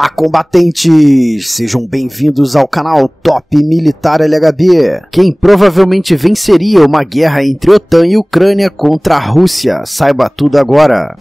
Olá, combatentes! Sejam bem-vindos ao canal Top Militar LHB. Quem provavelmente venceria uma guerra entre OTAN e Ucrânia contra a Rússia? Saiba tudo agora.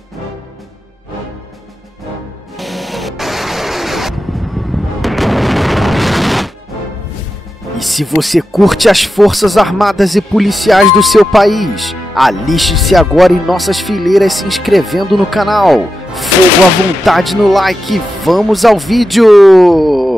E se você curte as forças armadas e policiais do seu país, aliste-se agora em nossas fileiras se inscrevendo no canal Fogo à vontade no like, vamos ao vídeo!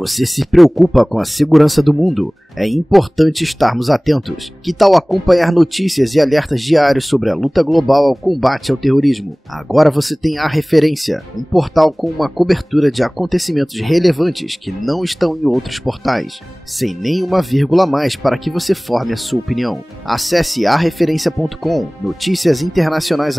Você se preocupa com a segurança do mundo? É importante estarmos atentos. Que tal acompanhar notícias e alertas diários sobre a luta global ao combate ao terrorismo? Agora você tem a referência, um portal com uma cobertura de acontecimentos relevantes que não estão em outros portais, sem nenhuma vírgula a mais para que você forme a sua opinião. Acesse areferência.com, notícias internacionais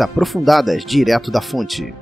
aprofundadas direto da fonte.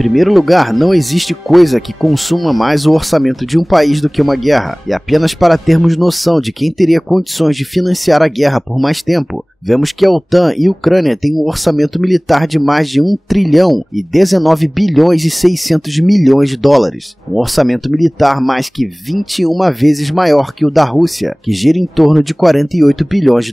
Em primeiro lugar, não existe coisa que consuma mais o orçamento de um país do que uma guerra, e apenas para termos noção de quem teria condições de financiar a guerra por mais tempo, vemos que a OTAN e a Ucrânia têm um orçamento militar de mais de 1 trilhão e 19 bilhões e 600 milhões de dólares. Um orçamento militar mais que 21 vezes maior que o da Rússia, que gira em torno de 48 bilhões de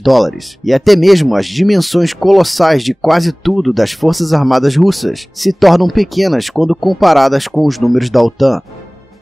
dólares. E até mesmo as dimensões colossais de quase tudo das forças armadas russas se tornam pequenas quando comparadas com os números da OTAN.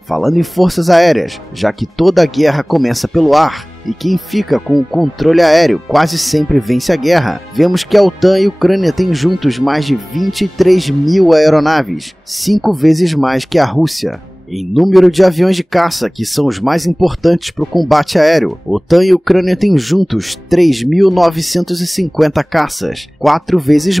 Falando em forças aéreas, já que toda guerra começa pelo ar, e quem fica com o controle aéreo quase sempre vence a guerra, vemos que a OTAN e a Ucrânia têm juntos mais de 23 mil aeronaves, cinco vezes mais que a Rússia. Em número de aviões de caça, que são os mais importantes para o combate aéreo, OTAN e Ucrânia têm juntos 3.950 caças, quatro vezes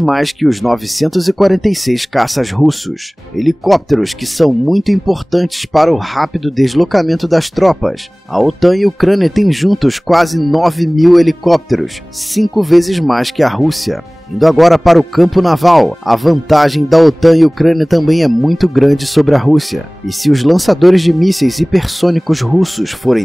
mais que os 946 caças russos. Helicópteros que são muito importantes para o rápido deslocamento das tropas. A OTAN e a Ucrânia têm juntos quase 9 mil helicópteros, cinco vezes mais que a Rússia. Indo agora para o campo naval, a vantagem da OTAN e Ucrânia também é muito grande sobre a Rússia. E se os lançadores de mísseis hipersônicos russos forem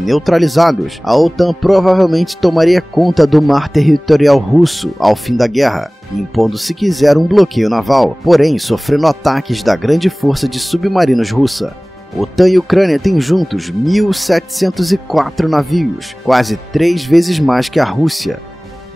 neutralizados, a OTAN provavelmente tomaria conta do mar territorial russo ao fim da guerra impondo se quiser um bloqueio naval, porém sofrendo ataques da grande força de submarinos russa. OTAN e Ucrânia têm juntos 1.704 navios, quase três vezes mais que a Rússia,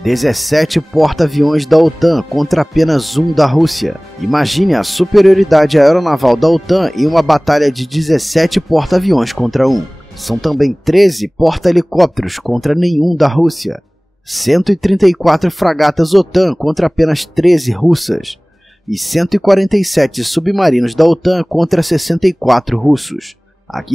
17 porta-aviões da OTAN contra apenas um da Rússia. Imagine a superioridade aeronaval da OTAN em uma batalha de 17 porta-aviões contra um. São também 13 porta-helicópteros contra nenhum da Rússia. 134 fragatas OTAN contra apenas 13 russas. E 147 submarinos da OTAN contra 64 russos. Aqui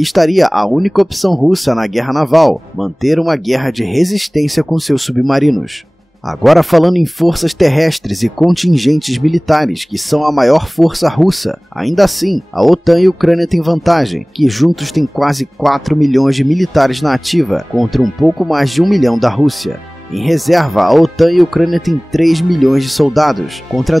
estaria a única opção russa na guerra naval: manter uma guerra de resistência com seus submarinos. Agora falando em forças terrestres e contingentes militares, que são a maior força russa, ainda assim, a OTAN e a Ucrânia têm vantagem, que juntos têm quase 4 milhões de militares na ativa, contra um pouco mais de 1 milhão da Rússia. Em reserva, a OTAN e a Ucrânia têm 3 milhões de soldados, contra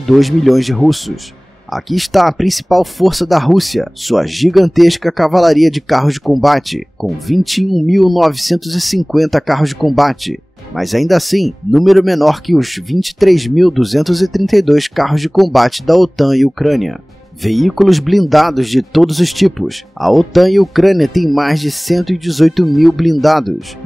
2 milhões de russos. Aqui está a principal força da Rússia, sua gigantesca cavalaria de carros de combate, com 21.950 carros de combate, mas ainda assim, número menor que os 23.232 carros de combate da OTAN e Ucrânia. Veículos blindados de todos os tipos. A OTAN e a Ucrânia têm mais de 118 mil blindados,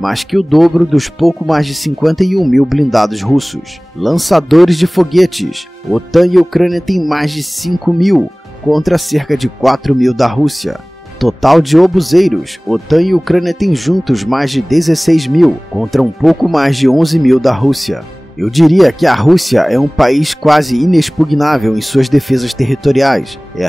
mais que o dobro dos pouco mais de 51 mil blindados russos. Lançadores de foguetes. OTAN e a Ucrânia têm mais de 5 mil, contra cerca de 4 mil da Rússia. Total de obuseiros, OTAN e Ucrânia têm juntos mais de 16 mil, contra um pouco mais de 11 mil da Rússia. Eu diria que a Rússia é um país quase inexpugnável em suas defesas territoriais. É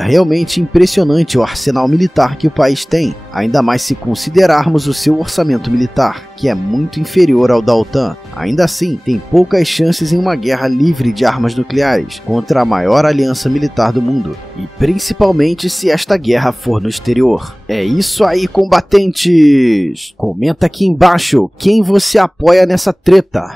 realmente impressionante o arsenal militar que o país tem, ainda mais se considerarmos o seu orçamento militar, que é muito inferior ao da OTAN. Ainda assim, tem poucas chances em uma guerra livre de armas nucleares contra a maior aliança militar do mundo, e principalmente se esta guerra for no exterior. É isso aí, combatentes! Comenta aqui embaixo quem você apoia nessa treta,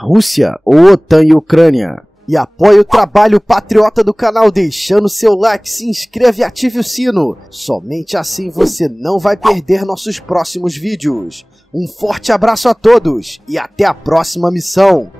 Rússia ou OTAN e Ucrânia. E apoie o trabalho patriota do canal deixando seu like, se inscreva e ative o sino. Somente assim você não vai perder nossos próximos vídeos. Um forte abraço a todos e até a próxima missão.